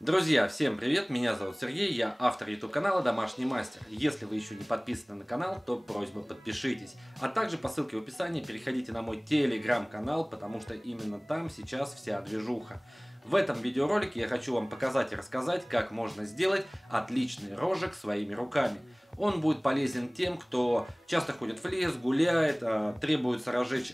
Друзья, всем привет, меня зовут Сергей, я автор YouTube канала Домашний Мастер. Если вы еще не подписаны на канал, то просьба подпишитесь. А также по ссылке в описании переходите на мой телеграм-канал, потому что именно там сейчас вся движуха. В этом видеоролике я хочу вам показать и рассказать, как можно сделать отличный рожек своими руками. Он будет полезен тем, кто часто ходит в лес, гуляет, а, требуется разжечь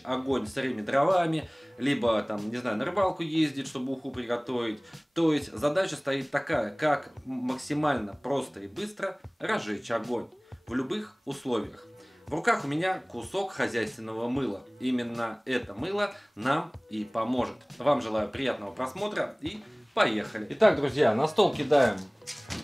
огонь сырыми дровами, либо там, не знаю, на рыбалку ездит, чтобы уху приготовить. То есть задача стоит такая, как максимально просто и быстро разжечь огонь в любых условиях. В руках у меня кусок хозяйственного мыла. Именно это мыло нам и поможет. Вам желаю приятного просмотра и поехали. Итак, друзья, на стол кидаем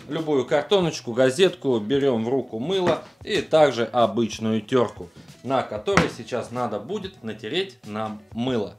любую картоночку, газетку, берем в руку мыло и также обычную терку, на которой сейчас надо будет натереть нам мыло.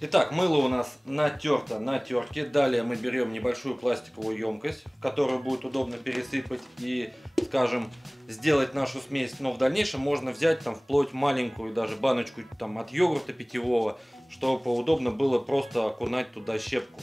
Итак, мыло у нас натерто на терке. Далее мы берем небольшую пластиковую емкость, в которую будет удобно пересыпать и, скажем, сделать нашу смесь. Но в дальнейшем можно взять там вплоть маленькую даже баночку там от йогурта питьевого, чтобы удобно было просто окунать туда щепку.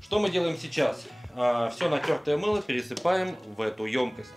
Что мы делаем сейчас? А, Все натертое мыло пересыпаем в эту емкость.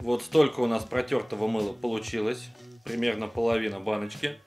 Вот столько у нас протертого мыла получилось. Примерно половина баночки.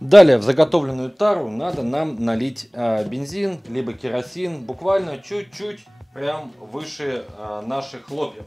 Далее в заготовленную тару надо нам налить э, бензин, либо керосин, буквально чуть-чуть прям выше э, наших хлопьев.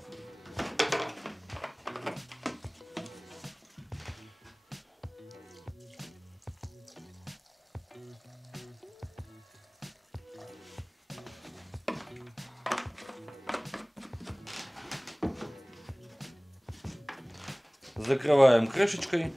Закрываем крышечкой.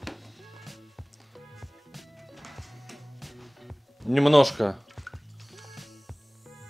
Немножко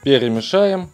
перемешаем.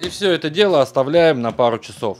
И все это дело оставляем на пару часов.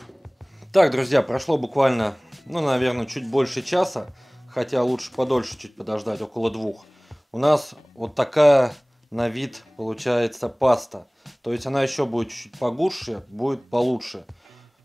Так, друзья, прошло буквально, ну, наверное, чуть больше часа. Хотя лучше подольше чуть подождать, около двух. У нас вот такая на вид получается паста. То есть она еще будет чуть погуще, будет получше.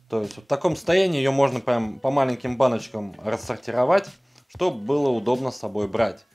То есть в таком состоянии ее можно прям по маленьким баночкам рассортировать, чтобы было удобно с собой брать.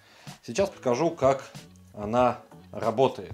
Сейчас покажу, как она работает.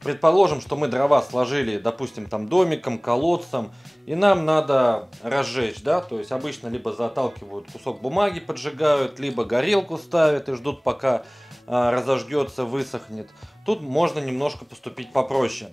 Предположим, что мы дрова сложили, допустим, там домиком, колодцем, и нам надо разжечь, да, то есть обычно либо заталкивают кусок бумаги, поджигают, либо горелку ставят и ждут, пока а, разожгется, высохнет. Тут можно немножко поступить попроще.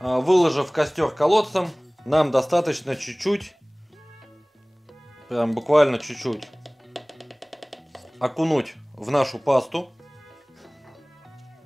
А, выложив костер колодцем, нам достаточно чуть-чуть, прям буквально чуть-чуть, окунуть в нашу пасту.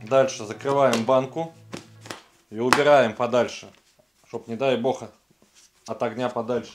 Дальше закрываем банку и убираем подальше, чтобы, не дай бог, от огня подальше.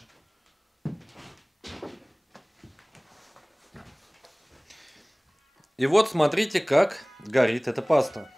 И вот смотрите, как горит эта паста.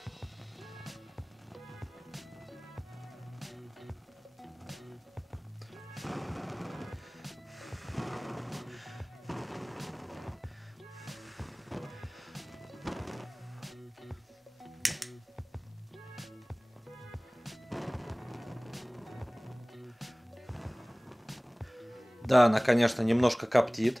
Да, она, конечно, немножко коптит.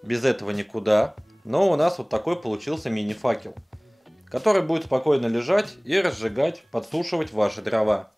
Без этого никуда. Но у нас вот такой получился мини-факел. Который будет спокойно лежать и разжигать, подсушивать ваши дрова.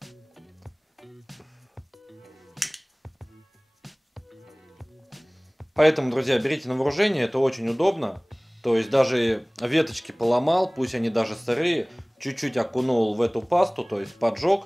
Поэтому, друзья, берите на вооружение, это очень удобно. То есть даже веточки поломал, пусть они даже сырые, чуть-чуть окунул в эту пасту, то есть поджег.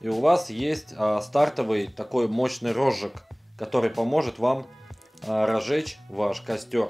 И у вас есть а, стартовый такой мощный розжиг который поможет вам а, разжечь ваш костер.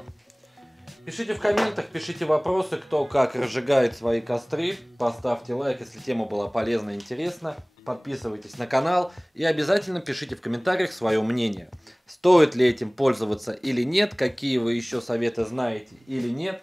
Пишите в комментах, пишите вопросы, кто как разжигает свои костры. Поставьте лайк, если тема была полезна и интересна. Подписывайтесь на канал и обязательно пишите в комментариях свое мнение. Стоит ли этим пользоваться или нет, какие вы еще советы знаете или нет.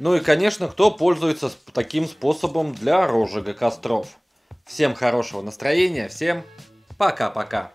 Ну и, конечно, кто пользуется таким способом для розжига костров. Всем хорошего настроения, всем пока-пока.